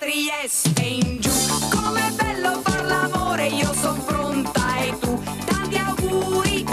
Trieste in giù. Com'è bello far l'amore, io sono pronta e tu. Tanti auguri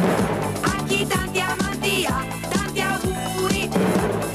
a chi tanti amanti ha, tanti auguri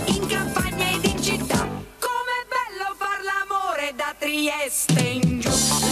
in campagna ed in città. Com'è bello far l'amore da Trieste in giù.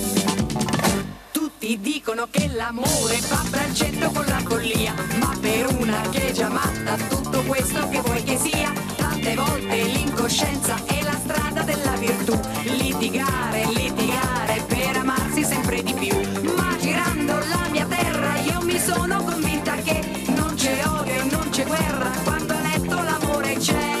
Ti dicono che l'amore fa braccetto con la follia, ma per una che è già matta tutto questo che vuoi che sia, tante volte l'incoscienza è la strada della virtù, litigare, litigare per amarsi sempre di più, ma girando la mia terra io mi sono convinta che non c'è odio, non c'è guerra, quando a letto l'amore c'è.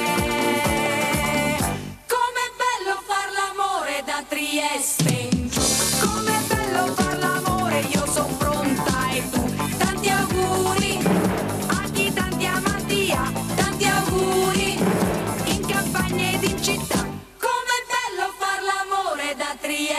Trieste!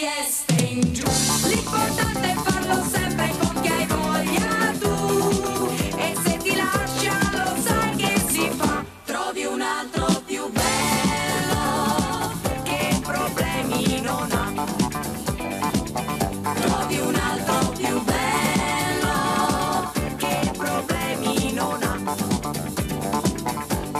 Yes, thing. Licht